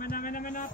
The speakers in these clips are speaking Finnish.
mennään, mennään, mennään.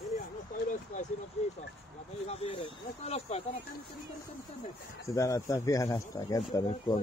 Hiljaa, nosta ylöspäin, siinä on viisa. Ja me ihan viereen. Nosta ylöspäin, tänne, tänne, tänne, tänne, tänne, tänne. Sitä näyttää pienestään kenttä nyt kun on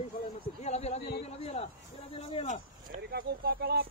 Vielä, vielä, vielä, vielä, vielä, vielä, vielä, vielä. Erika kumppaa pelaa.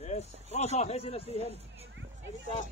Yes. Rosa, esille siihen. Ei mitään.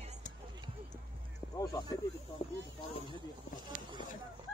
Rosa, heti kun saa viisi pallon, niin heti Yes.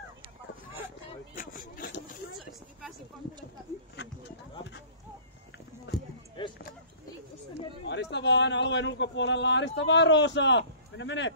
Arista vaan alueen ulkopuolella, Arista vaan Rosa! Mene, mene!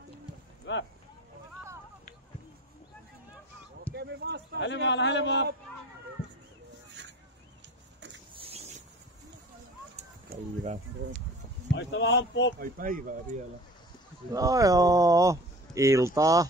Hyvä. Lähelle vaan, lähelle vaan! päivä. Maistava hamppu! Ai päivää vielä. No joo, iltaa.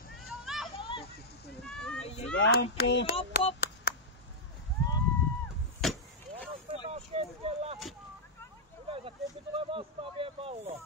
Pallo.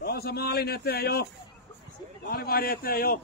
Roosa maalin eteen jo. Maalivahdin eteen jo.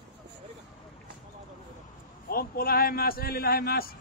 Omppu lähemmäs, Eli lähemmäs.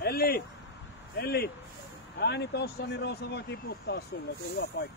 Elli! Elli! Ääni tossa, niin Roosa voi tiputtaa sulle. Se on hyvä paikka.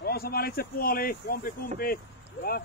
Roosa valitse puoli, jompi kumpi. Hyvä.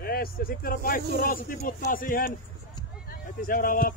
Yes, ja sitten vaihtuu Roosa tiputtaa siihen. Heti seuraava.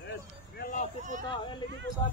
Yes, Mella tiputa, Elli tiputa.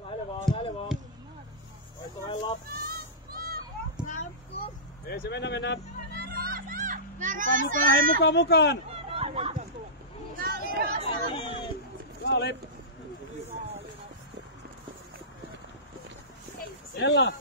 Lähelle vaan, lähelle vaan. Vaihto Mella. Ei se mennä, mennä. Mukaan, mukaan, hei mukaan, mukaan. Hyvä Ella,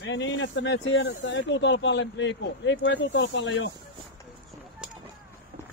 mene niin, että menet siihen että etutolpalle liiku. Liiku etutolpalle jo.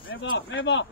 Me vaan, me vaan.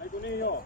Eiku niin joo.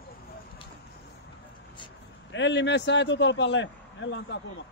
Elli, mene etutolpalle. Ella antaa kulma.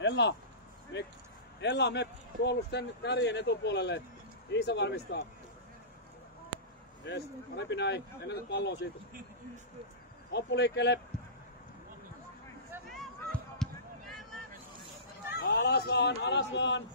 Ella, me, Ella, me puolusten kärjen etupuolelle. Iisa varmistaa. Yes, parempi näin. Ennätä palloa siitä. Hoppu liikkeelle. Alas vaan, alas vaan.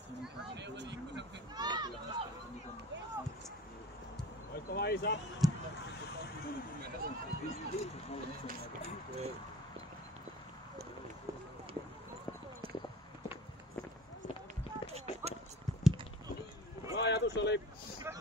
Voittava Iisa. Hyvä ajatus oli.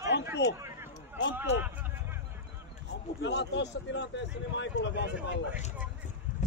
Amppu! Amppu! Amppu pelaa tossa tilanteessa, niin Maikulle vaan se pallo.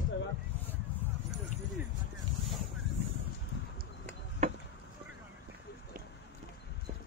Hyvä.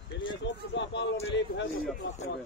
Silja, jos Oppu saa pallon, niin liiku helposti pelastamaan.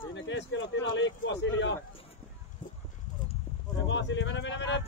Siinä keskellä on tila liikkua, Silja. Se vaan, Silja, mene, mene, mene.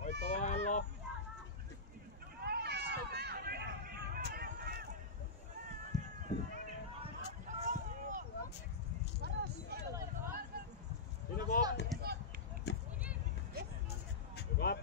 Voittava Ella. Sinne vaan. Hyvä.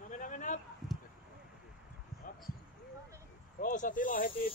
Mennä, mennä, mennä. Roosa tila heti.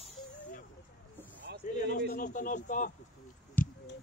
Silja nosta, nosta, nosta.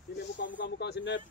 Silja mukaan, mukaan, mukaan sinne.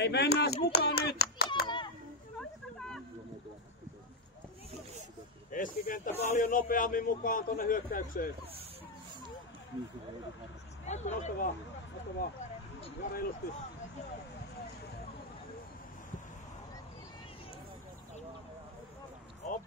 Ei mennäs mukaan nyt. Keskikenttä paljon nopeammin mukaan tonne hyökkäykseen. Nosta vaan, nosta vaan. Hyvä reilusti.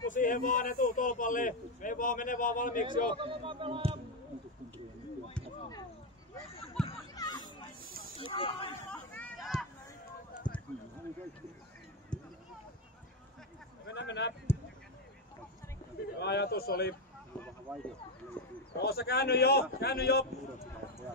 Oppu siihen vaan etutolpalle. Me vaan, mene vaan valmiiksi jo. Mennä, mennä. Hyvä ajatus oli. Roosa käänny jo, käänny jo.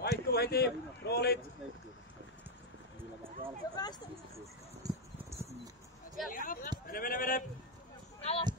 Vaihtuu heti, roolit. Mene, mene, mene.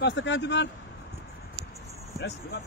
päästä kääntymään. Yes, hyvä.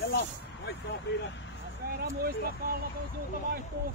Jella, vaihtoa Piina. Veera muista, pallo suunta vaihtuu.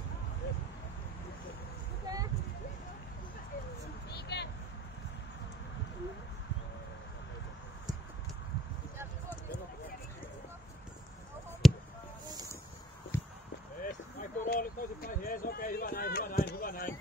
Yes, okei, okay, hyvä näin, hyvä näin, hyvä näin.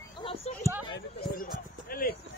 Ei mitään, se on hyvä. Eli.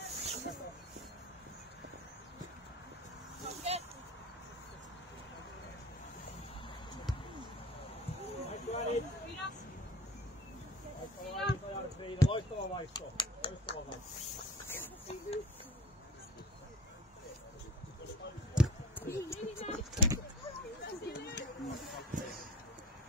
Vaihtuu ääni. Loistava vaihto, Jarkriina. Loistava vaihto. Loistava vaihto.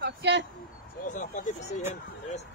Hakke. Se osaa pakita siihen. Yes.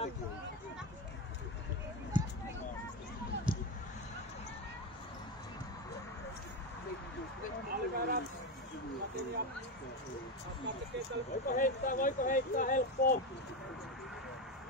Voiko heittää, voiko heittää helppo?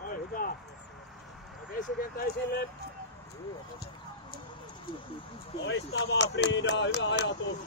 Noin, hyvä. Keskikentä esille. Loistavaa Frida, hyvä ajatus.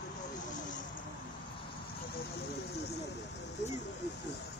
Yes.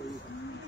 Hyvä.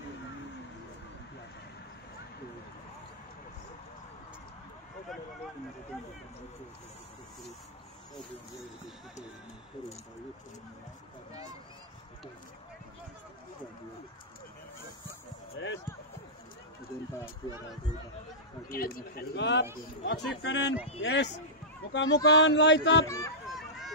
Kaksi ykkönen. Yes. Mukaan mukaan. Laita.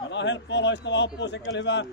Ala helppoa, loistava oppu, sekin oli hyvä.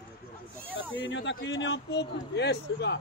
Kiinni, ota kiinni, oppu. Yes, hyvä.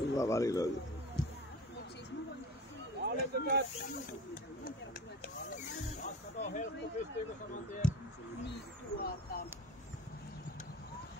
Hyvä validointi. Aulitykät. Katsotaan helppo, pystyykö saman tien.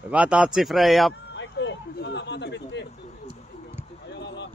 Hyvä tatsi, Freija. Aikku, ota maata pitkin. Ajalalla.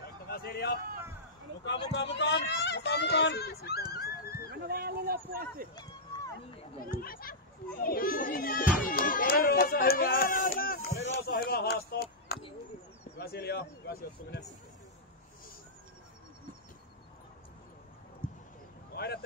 Loistavaa Silja. Mukaan, mukaan, mukaan. Mukaan, mukaan. Mennä vaan Roosa, hyvä. Hyvä. Hyvä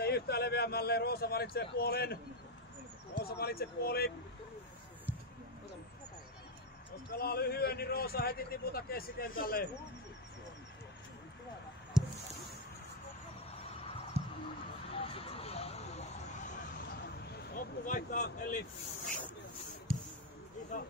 yhtään leveämmälle, Roosa valitsee puolen. Roosa valitsee puoli. Jos pelaa lyhyen, niin Roosa heti tiputa. Loppu vaihtaa, Elli. Isa.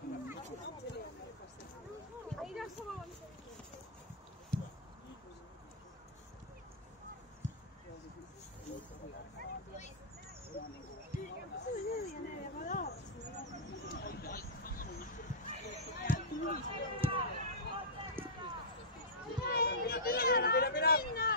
Pidä, pidä, pidä, pidä, pidä.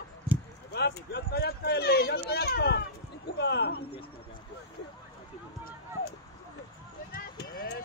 Hyvä. Jatka, jatka, Elli. Jatka, jatka. Hyvä. Yes.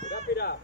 Pidä, pidä.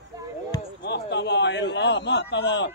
Mahtavaa, Ella. Mahtavaa.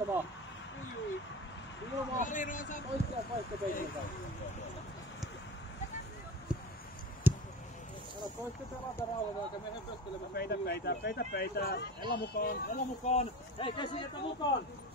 Ilma. Ilma. Oikea paikka peililtä. Koitte pelata rauhalla, eikä me höpöttelemme. Peitä, peitä, peitä, peitä. Ella mukaan, Ella mukaan. Hei, keskitettä mukaan.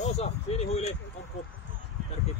Roosa, sinihuili, amppu. Kärki.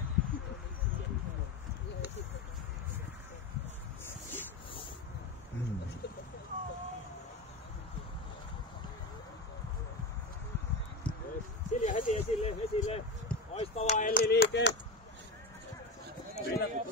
Yes. Silja heti esille, esille. Loistavaa Elli liike.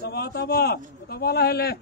Samaa tavaa. Ota vaan lähelle.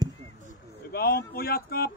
Hyvä omppu, jatkaa.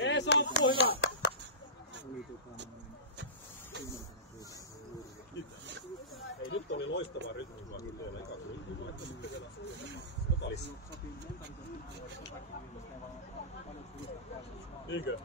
Ees omppu, hyvä. Nyt oli loistava rytmi vaikka tuolla eka rytmi, vaikka sitten vielä totalissa. Niinkö?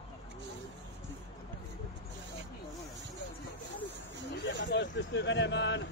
Katsois pystyy menemään.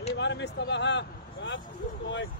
Eli varmista vähän. Hyvä, just noin.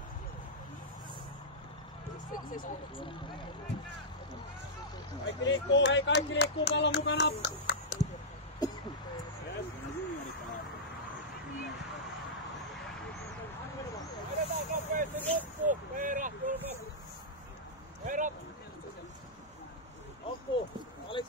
Kaikki liikkuu, hei kaikki liikkuu pallon mukana.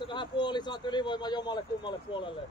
Vähän puoli, saat ylivoimaa jommalle kummalle puolelle.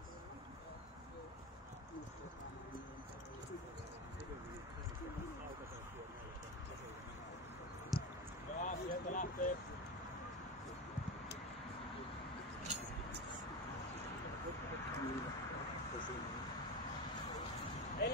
Ja, sieltä lähtee.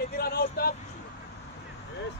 Elli tila nousta. Yes.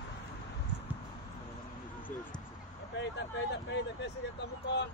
Ja peitä, peitä, peitä, keskikentä mukaan.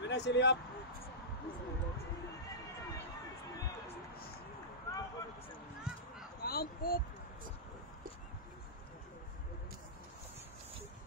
Mene Silja. Amppu.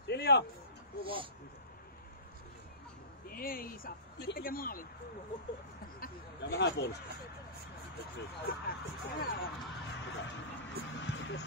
Silja. Ei Isa. Nyt tekee maalin. Ja vähän puolustaa. Jees,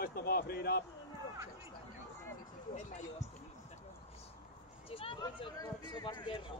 loistavaa Frida.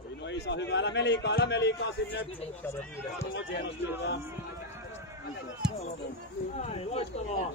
Siinä on Isa, hyvä. Älä me liikaa, älä me liikaa sinne. Ai, loistavaa.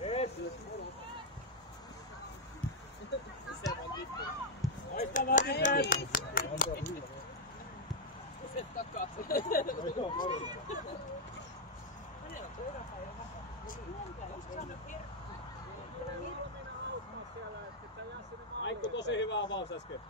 Jees. Loistavaa tytöt. Aikku tosi hyvä avaus äsken.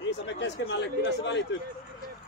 Iisa, me keskemmälle, pidä se välity.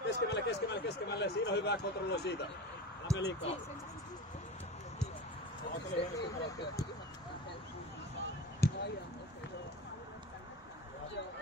Keskemmälle, keskemmälle, keskemmälle. Siinä on hyvä kontrolloi siitä. Me liikaa.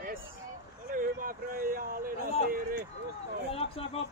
Yes. Oli hyvä Freija, Alina Siiri. Jaksaako?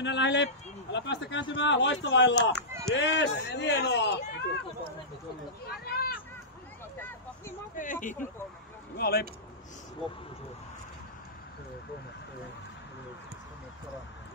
Mennään lähelle. Älä päästä kääntymään. Loistavaa Ella. Yes, hienoa. Hyvä oli.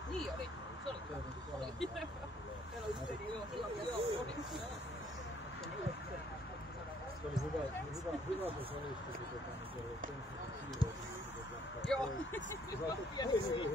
Niin oli. Se oli. Joo, hyvä, hyvä, hyvä.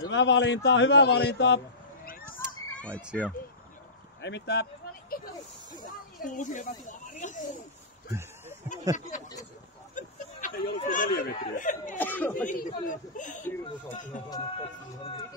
Hyvä valinta, hyvä valinta. Paitsi jo. Ei mitään. Ei ollut kuin neljä metriä.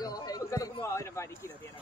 Joo, hei, kato kun mä aina vain ikinä tiedän.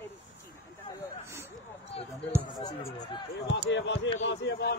Ei nyt siinä, en tähän joo. Siihen vaan, siihen vaan, siihen vaan, siihen vaan.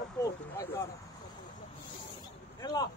Appu, aikaan. Ella!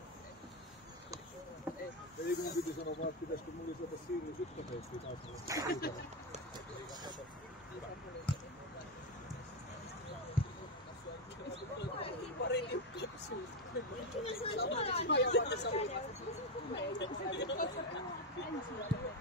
Ei kun piti sanoa vaan, että pitäisikö mulla syödä siirry syttöpeittiä taas.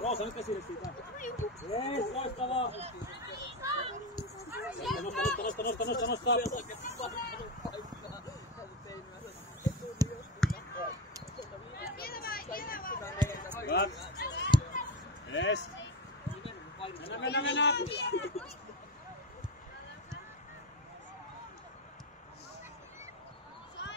Roosa, nyt esille siitä. Jees, loistavaa.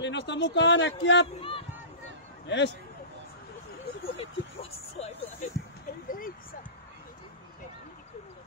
Eli nosta mukaan äkkiä. Jees.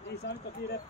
Niin, saa nyt on kiire.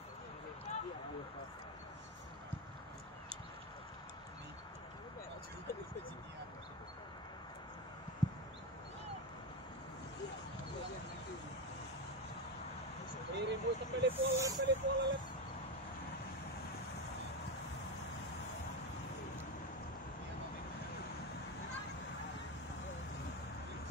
Piirin muista pelipuolelle, pelipuolelle.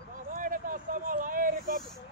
Hyvä, vaihdetaan samalla Eerikon. Ei se. Maikon kautta.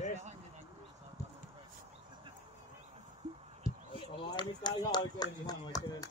Yes. Ollaan ei ihan oikein, ihan oikein.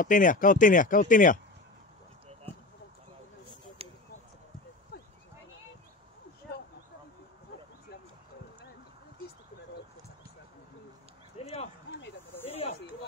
Elli, vaihtuu. Kauttinia, Kauttinia, Kauttinia. Silja, Silja.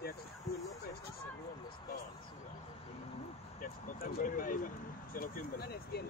Tiedätkö, kuin nopeasti se luonnostaan sulaa? Tiedätkö, kun on tämmöinen päivä, siellä on kymmenen tuntia.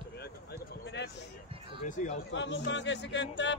Se oli aika, aika paljon. Mene. Vesi keskikenttään.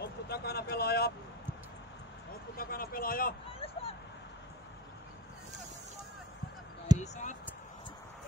Hoppu takana pelaaja. Hoppu takana pelaaja.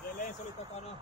Edelleen se oli takana.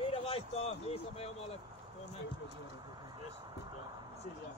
Siinä vaihtoa Iisamme omalle tuonne. Yes. Ja Silja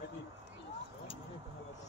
heti.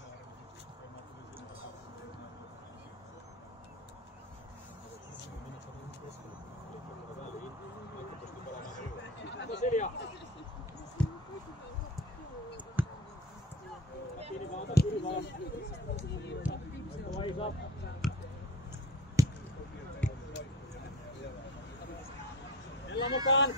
on.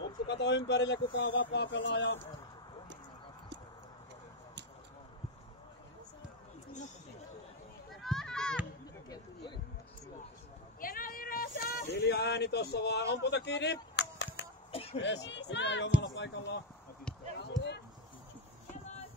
Onko kato ympärille, kukaan vapaa pelaaja? Ääni tossa vaan. On puta kiinni. Yes, hiljaa Jomala paikallaan.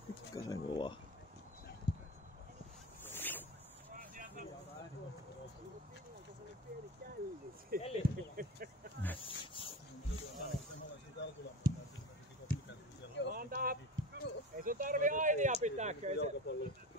Pikkasen kova. Antaa. Ei sun tarvi ainia pitääkö? Ei se...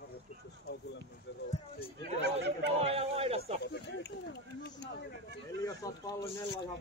Eli jos saat pallon Nella ihan.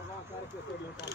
On vaan kärkiä torjuntaan.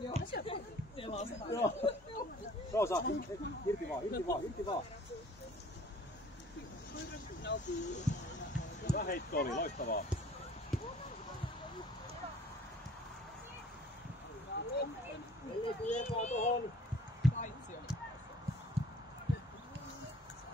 Joo. Roosa, irti vaan, irti vaan, irti vaan. Hyvä heitto oli, loistavaa. Eli kuljetaan tuohon.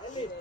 Eli,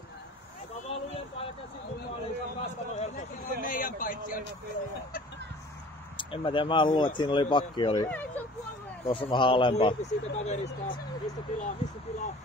ota vaan lujempaa ja käsi mukaan, niin saa vastannut helposti. Meidän paitsi on. En mä tiedä, mä luulen, että siinä oli pakki, oli tuossa vähän alempaa. Siitä kaverista. Missä tilaa, missä tilaa?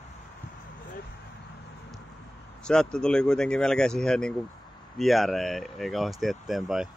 Syöttö tuli kuitenkin melkein siihen niin kuin viereen, ei kauheasti eteenpäin.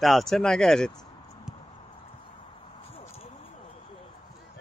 Täältä sen näkee sit.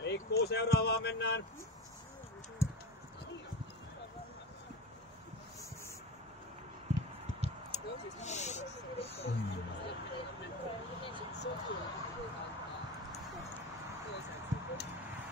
Liikkuu seuraavaan mennään.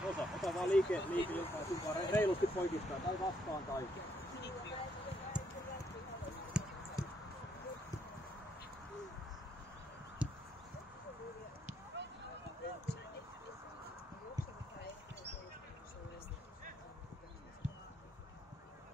Osa, ota vaan liike, liike sumpaa reilusti poikittaa tai vastaan tai.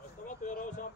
Loistava työ, Roosa.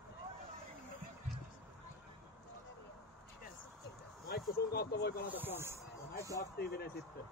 Maikku, sun kautta voi pelata kanssa. On näissä aktiivinen sitten.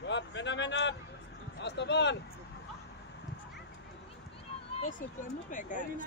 Hyvä, mennään, mennään. Vasta vaan.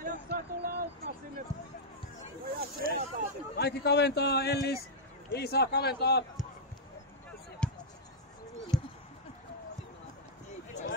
Jaksaa tulla auttaa sinne. Kaikki kaventaa, Ellis. Iisa kaventaa.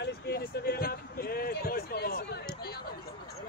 Ellis kiinni se vielä. Jees, loistavaa.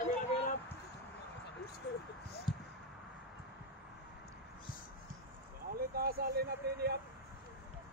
Vielä.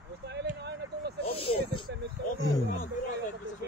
Muista Elina aina tulla se sitten nyt.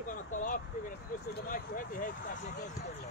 Sun kannattaa olla aktiivinen. Pystyykö Maikku heti heittää siihen keskelle?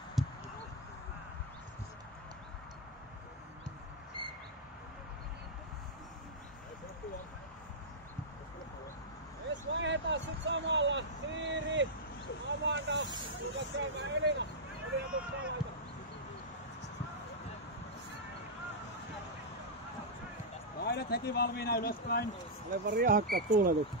Heti valmiina ylöspäin. Ole vaan riahakkaa tuuletut.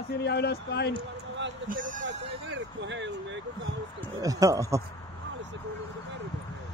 Ella Silja ylöspäin. Vaikka verkko heilu, niin ei kukaan usko, Joo. maalissa kuuluu verkko heilu.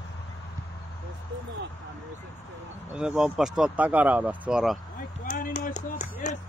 Jos tumahtaa, niin ei se sitten No se pomppas tuolta takaraudasta suoraan. Maikku ääni noissa. Yes.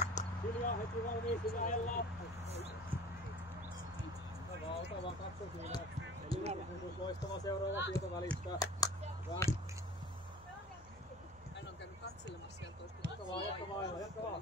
Silja heti valmiin. Hyvä Ella. Ota vaan, katso siinä. Elina loistava seuraava tieto välistä. Hyvä. Hän on käynyt katselemassa sieltä. Jatka vaan, jatka vaan, jatka vaan.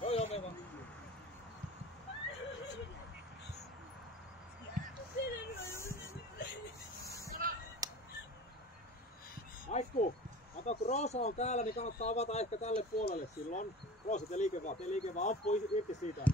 Joo, joo, me vaan. Maikku, kato kun Roosa on täällä, niin kannattaa avata ehkä tälle puolelle silloin. Roosa, te liike vaan, te liike vaan, ampu irti siitä.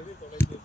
Hyvin tulikin.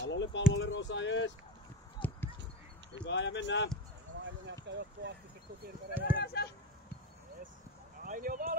Pallolle, pallolle, Rosa, jees. Mennään.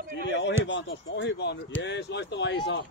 Silja, ohi vaan tosta, ohi vaan nyt. Jees, loistava Isa.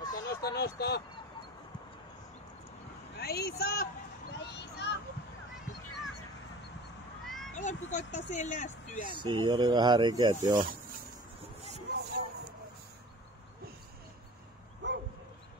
Nosta, nosta, nosta. Iisa! Haluatko koittaa siihen lähestyä? Siinä oli vähän rikeet, joo.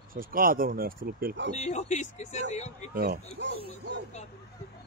Se olisi kaatunut, jos tullut pilkku. Niin olisikin, se siinä onkin. Joo. Se olisi kaatunut pihaan.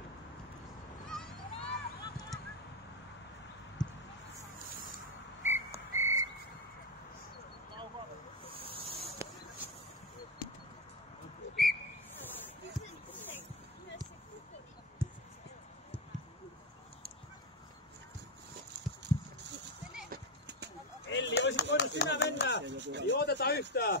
Elli, olisit voinut sinä mennä. Ei oteta yhtään.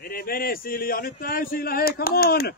Mene, mene Silja, nyt täysillä, hei, come on!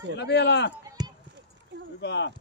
Siellä vielä. Hyvä.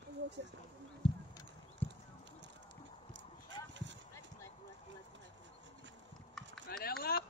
Kadella!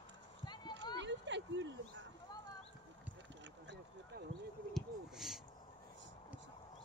yhtään kylmää.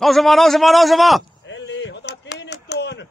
Nousemaan, nousemaan, nousemaan! Elli, otat kiinni tuon.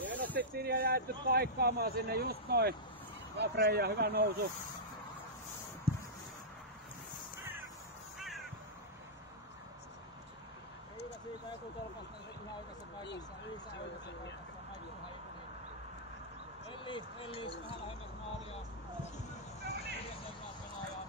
Hienosti Silja jäetty paikkaamaan sinne just noin. Hyvä Freija, hyvä nousu. Riida siitä etutolpasta se ihan oikeassa paikassa. Iisa oikeassa paikassa. Maikki ihan etuniin. Elli, Elli, vähän lähemmäs maalia. Neljä sekuntia pelaajaa.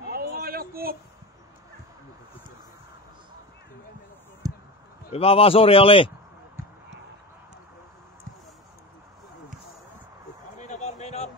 Palloa joku! Hyvä vasuri oli. Valmiina, valmiina.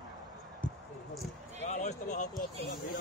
Ja loistava haltuotto. Valmiina.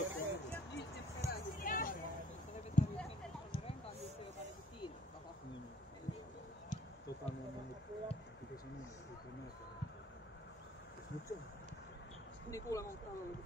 Niin kuulemma on ollut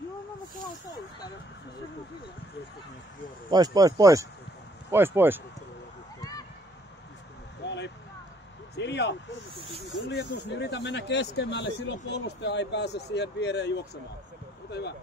Joo, mä mä kuulen koulusta. Pois, pois, pois. Pois, pois. Silja, kuljetus, niin yritä mennä keskemmälle, silloin puolustaja ei pääse siihen viereen juoksemaan. Mutta hyvä.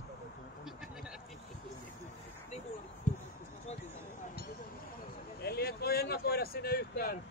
Eli et voi ennakoida sinne yhtään.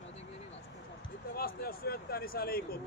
Sitten vasta jos syöttää, niin sä liikut.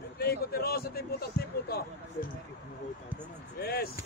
Nyt liikut ja Roosa tiputa, tiputa. Yes.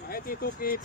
Ja heti tuki.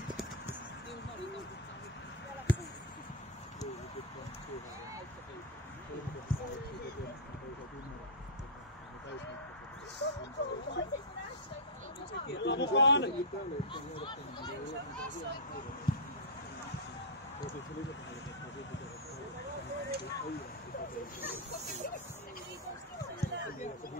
Tulla mukaan.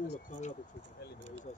Kuulostaa ajatukset, että isä saa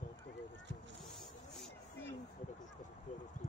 opetusta. Tietysti.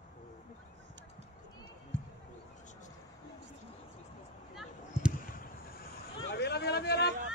Vielä, vielä, vielä.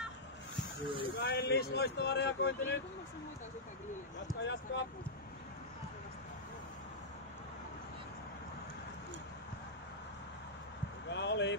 Hyvä Ellis, loistava reagointi nyt. Jatka, jatka. Hyvä oli.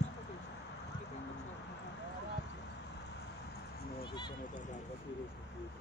No sitten sanotaan vaikka yritystä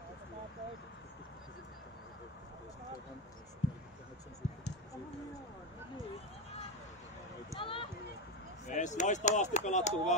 Yes, loistavasti pelattu, hyvä.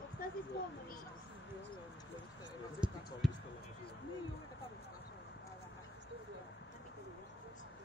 Onko tää siis kolme viisi?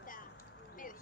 Tää. Neljä.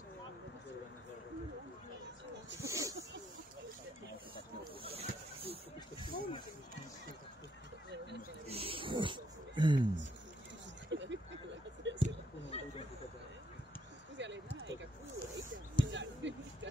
Kun siellä ei näe eikä kuule itse mitään, niin mitä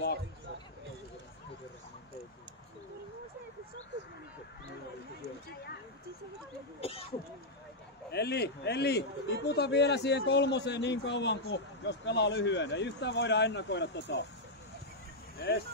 vaan. Elli, Elli, tiputa vielä siihen kolmoseen niin kauan kuin jos pelaa lyhyen. Ei yhtään voida ennakoida tota. Yes.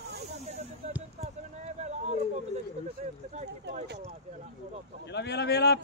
Vielä, vielä, vielä.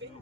Mene,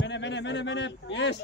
mene, mene, mene, mene. Yes.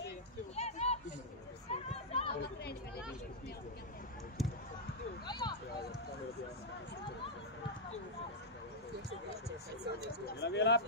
Vielä,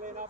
vielä.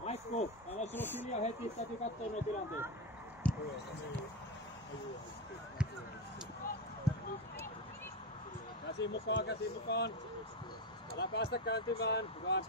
Maikku, täällä olisi ollut hiljaa heti, täytyy katsoa nuo tilanteet. Käsi mukaan, käsi mukaan. Älä päästä kääntymään. Hyvä.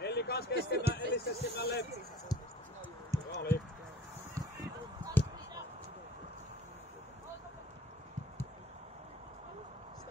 Elli.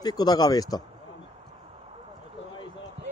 Pikku takaviisto.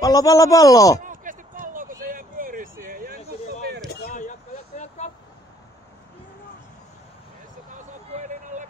Pallo, pallo, pallo! Rohkeasti palloa, kun se jää pyörii siihen. Jää katsoa vieressä. Jaa, Jatka, jatka, jatka. Essa taas ampuu Elinalle.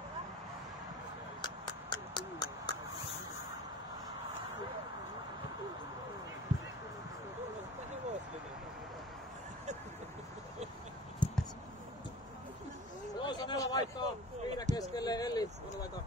Roosanella vaihtaa Riina keskelle Elli. Anna laita.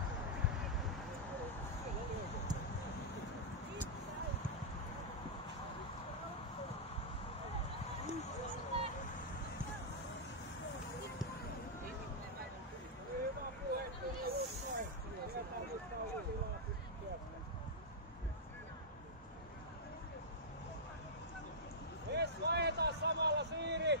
Jes, vaihdetaan samalla Siiri.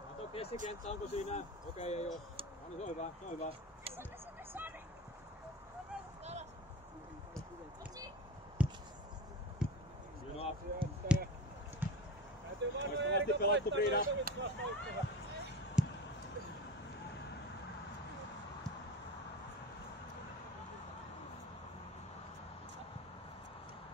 Kato keskikenttä, onko siinä? Okei, ei oo. No niin, se on hyvä, se on hyvä. Hyvä. Loistavasti pelattu Priida.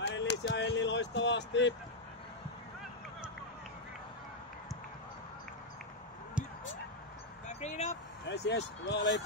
Hyvä Ellis ja Elli loistavasti. Yes, yes, hyvä oli.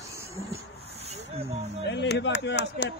Elli, hyvä työ äsken.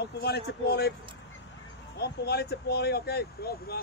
Amppu valitse puoli. Amppu valitse puoli, okei. Joo, hyvä.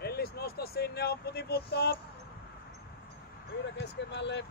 Ellis nosta sinne, Amppu tiputtaa. Riida keskemmälle.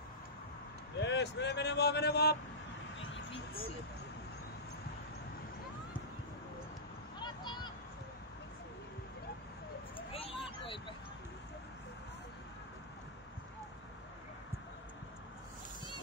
Jees, mene, mene vaan, mene vaan.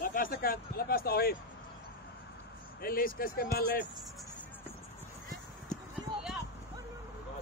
Älä päästä, kään, älä päästä ohi. Ellis keskemmälle.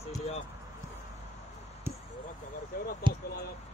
Silja. Seuraa kaveri, seuraa taas pelaaja.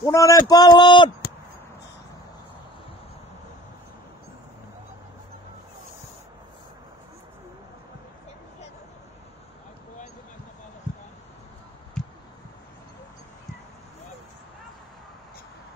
Punainen pallon!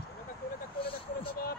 Kuljeta, kuljeta, kuljeta, kuljeta vaan.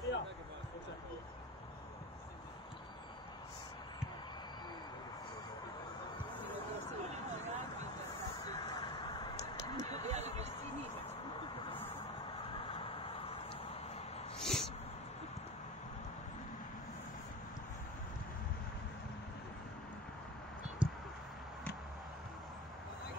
Silja.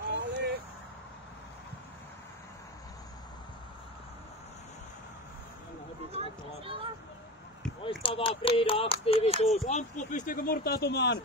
Maali. Loistavaa Frida, aktiivisuus. Amppu, pystyykö murtautumaan?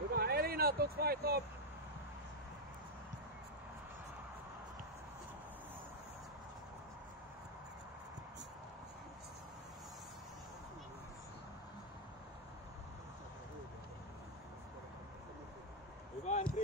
Hyvä Elina, tuks vaihtoon.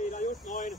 Frida, just noin.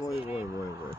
Voi voi voi voi.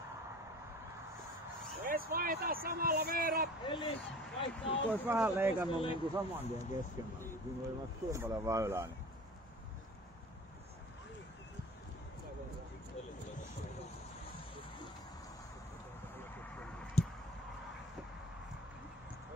Ees vaihtaa samalla Veera. Eli vaihtaa Ois vähän leikannut niinku saman tien keskemmällä. Siinä oli vaikka kuinka paljon väylää, niin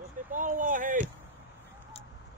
Otti palloa, hei!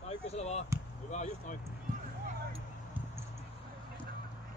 Ota ykkösellä vaan. Hyvä, just noin.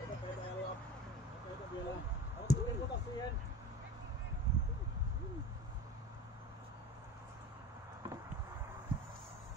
Ota teitä Ella. Ota teitä vielä. Ota kirkota siihen.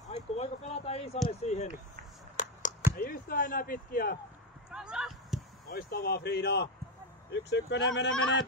Aikku, voiko pelata Iisalle siihen? Ei yhtään enää pitkiä. Frida. Yksi ykkönen, mene, mene.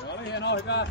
Se oli hieno, hyvä.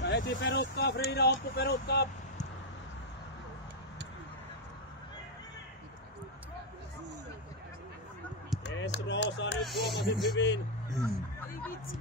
Ja heti peruttaa, Frida Oppu peruttaa. Yes, Roosa, nyt huomasit hyvin. Ei vitsi.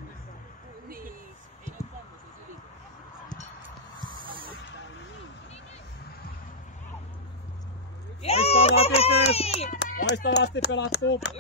Vai estar lá la pela sopa.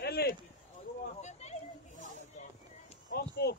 Ele! Opo!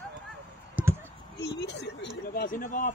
Sinne vaan, sinne vaan.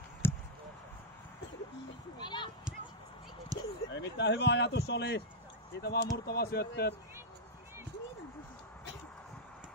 Ei mitään hyvä ajatus oli. Siitä vaan murtava syöttö.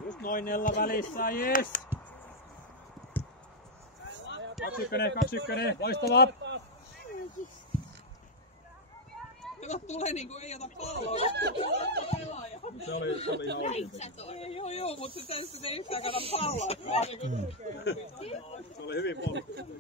Just noin Nella välissä, yes. Kaksi ykkönen, kaksi ykkönen, loistavaa. Kato, tulee niinku ei ota palloa. Pelaaja. Se oli, se oli ihan oikein. Ei, joo, joo, mutta se tässä ei yhtään kato palloa. Se oli hyvin puolustettu.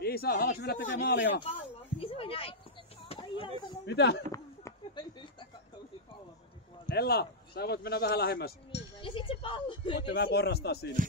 Iisa, haluatko mennä tekemään maalia? Pallo. Niin se oli näin. Mitä? Ella, sä voit mennä vähän lähemmäs. Ja sit se pallo. Voitte vähän porrastaa siinä.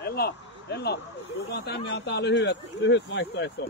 Ella, Ella, tuu vaan tänne antaa lyhyet, lyhyt vaihtoehto.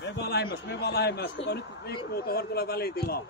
Mene vaan lähemmäs, mene vaan lähemmäs. Kato nyt liikkuu, tuohon tulee väliin tilaa.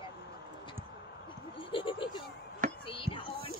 Siinä on.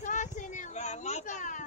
Saaksenella. Hyvä lap.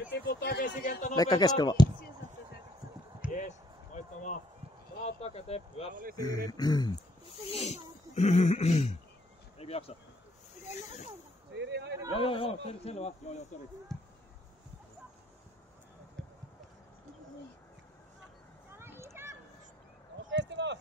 Nyt tiputtaa kesikenttä nopeasti. Pekka keskellä. Yes, loistavaa. Saa ottaa käteen. Hyvä oli Siiri. Eikö jaksa? Joo, joo, joo, sel- selvä. Joo, joo, sori. Oikeesti vaan.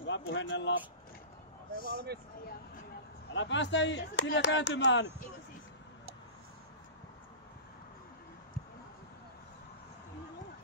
Hyvä puhennella. Olen valmis. Älä päästä Silja kääntymään. Ei, ei, ei, ei, ei. Ei, mä en enää.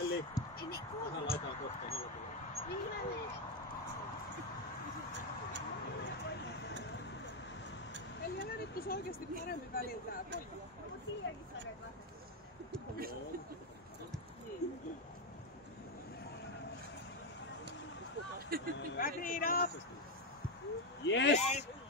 Elli, Ei ne kuulu. vähän laitaa kohtaan. Mihin mä menen? Eli älä nyt tuossa oikeesti paremmin välillä tää pallo. Mut Siljakin saa Hyvä Yes!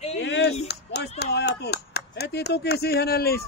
Yes! Loistava ajatus! Heti tuki siihen Ellis!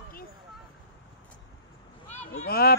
Hyvä!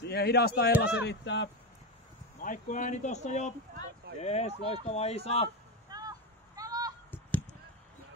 Siihen hidasta Ella se riittää. Maikko ääni tossa jo. Yes, loistava Isa.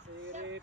Siiri.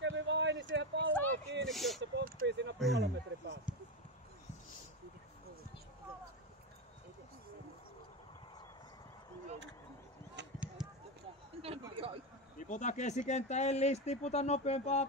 Kävi vain niin siihen palloon kiinni, jos se pomppii siinä puolen metrin päässä. Tiputa keskikenttä Ellis, tiputa nopeampaa.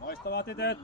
Loistavaa tytöt.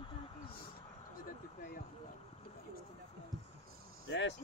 Yes.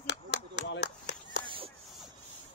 Hyvä oli.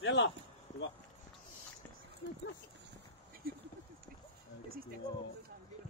Ella. Hyvä.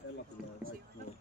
Ella tulee vaihtuu.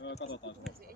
Joo, katsotaan se.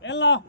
Ella!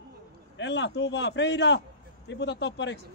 Ella, tuu vaan. Frida! Tiputa toppariksi.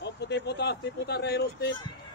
Oppu tiputa, tiputa reilusti.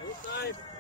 Just näin.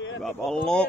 Hyvä pallo.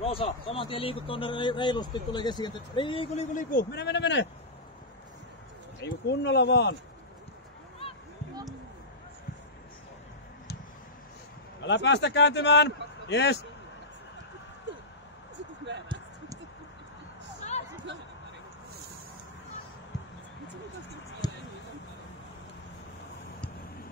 Rosa, saman tien liiku tonne rei- reilusti, tulee keskikenttä. Liiku, liiku, liiku. Mene, mene, mene. Liiku kunnolla vaan. Älä päästä kääntymään. Yes.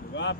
Hyvä.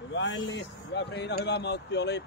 Hyvä Ellis, hyvä Frida, hyvä maltti oli.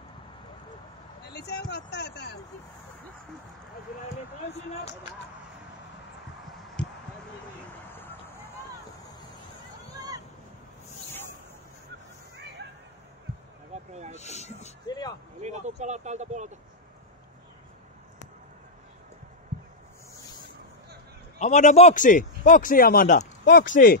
Amanda, boksi! Boksi, Amanda! Boksi!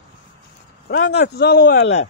Rangaistusalueelle!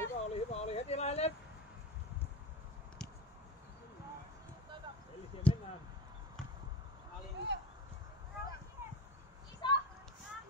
Hyvä oli, hyvä oli. Heti lähelle. Eli siihen mennään.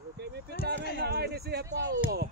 Lukemin pitää mennä Aini siihen palloon.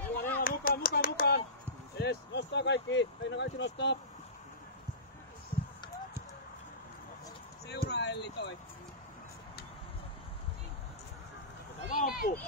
Nella, nella, mukaan, mukaan, mukaan. Yes, nostaa kaikki. Nostaa. Seuraa Elli toi. Tämä ampuu.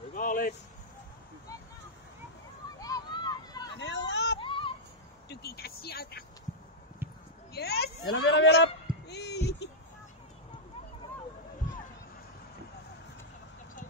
Hyvä oli. Hänellä! Tykitä sieltä! Yes! Vielä, vielä, vielä.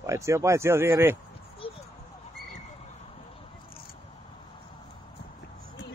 Paitsi jo, paitsi jo, Siiri.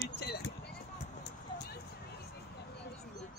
Nyt se lähti.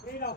Riina. Ai,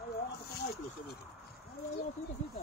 ai, ota vaikutus se nyt. Ai, ai, ai, siitä, siitä.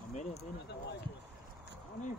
No mene, mene. No niin.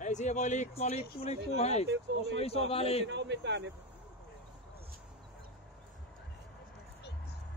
Hei, siihen voi liikkuu, hei. Tuossa on iso väli.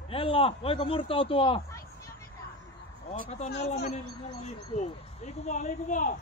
Ella, voiko murtautua? Joo, kato, Nella meni, Nella liikkuu. Liiku vaan, liiku vaan.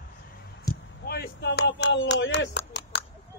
Loistava pallo, yes.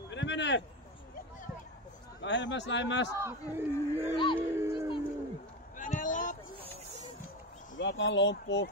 Mene, mene. Lähemmäs, lähemmäs. Hänellä! Hyvä pallo, omppuu.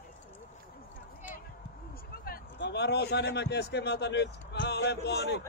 Varoa enemmän keskemmältä nyt, vähän alempaa, niin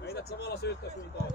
heität samalla syyttä suuntaan.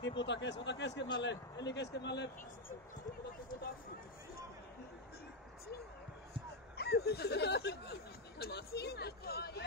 Tiputa, kes, keskemmälle, eli keskemmälle. Tiputa, tiputa.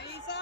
Liisa!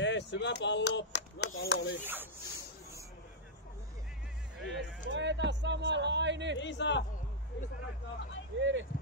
Yes, hyvä pallo. Hyvä pallo oli. Koeta samalla, Aini. Liisa. Liisa laittaa. Kiinni.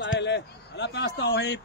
Lähelle. Älä päästä ohi.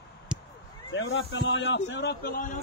Seuraa pelaaja, seuraa pelaaja.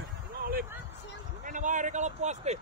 Mennä vaan Erika loppuun asti.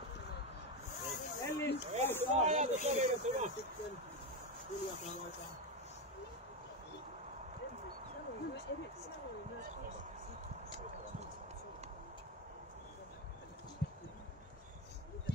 Elli. Hyvä ajatus oli. Hyvä.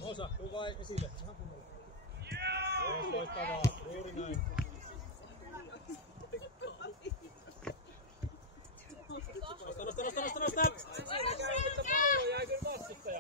Osa, tuu vaan esille. Ihan kunnolla. Yes, loistavaa. Juuri näin. Nosta, nosta, nosta! Jäikö vastustaja?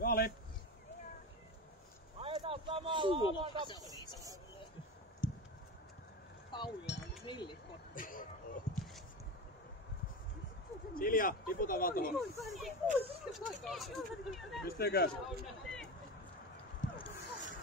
Jaali! Ajetaan samalla! Pauli on millikotti. Silja, tiputa vaan tuohon. Pystyykö?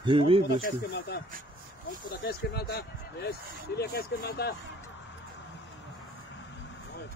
Hyvin tuota pystyy. Otputa keskemmältä. Yes. Silja keskemmältä. Noin.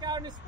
Käynnissä.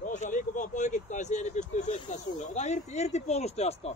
Roosa, liiku vaan poikittain siihen, niin pystyy syöttämään sulle. Ota irti, irti puolustajasta.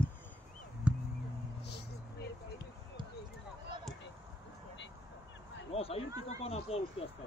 Roosa, irti kokonaan puolustajasta.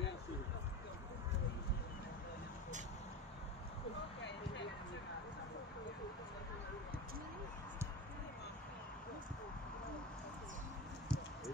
Jää.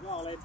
Oli.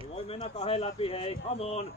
Ei voi mennä kahden läpi, hei, come on.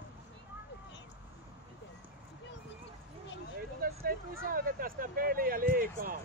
Ei tule sitten pysäytetä sitä peliä liikaa.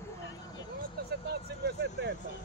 Voi ottaa se tatsi myös eteenpäin.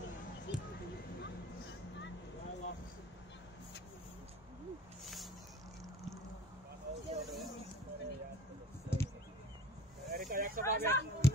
Erika jaksa vaan vielä.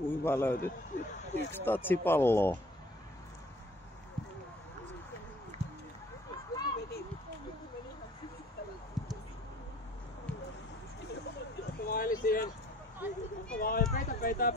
Hyvä löytyy. Yksi tatsi palloa. Siihen. Peitä peitä.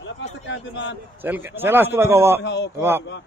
Älä päästä kääntymään. Selkä, selästä tulee kova. Hyvä. hyvä.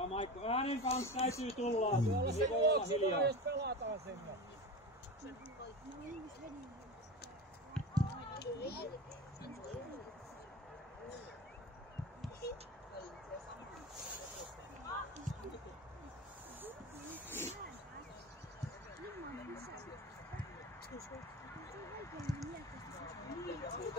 Hyvä Maikko. Äänen kanssa täytyy tulla. Tuolla se olla jos pelataan sinne.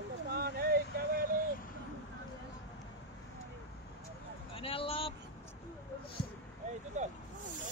Otetaan, hei kävely. Hänellä. Hei tytöt.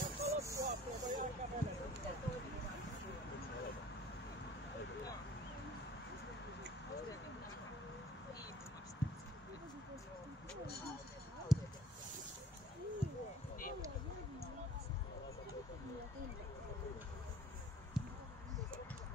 Ottaa loppua asti, joko jää kävele.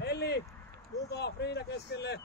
Elli, kuva Frida keskelle.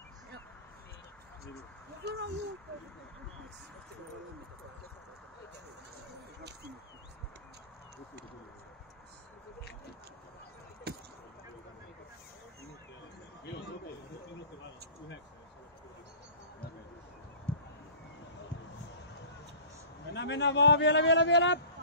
Mennään, mennään vaan, vielä, vielä, vielä.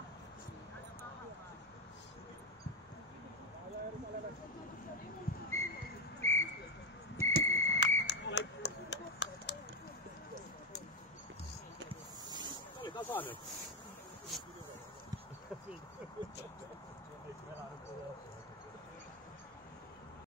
Oli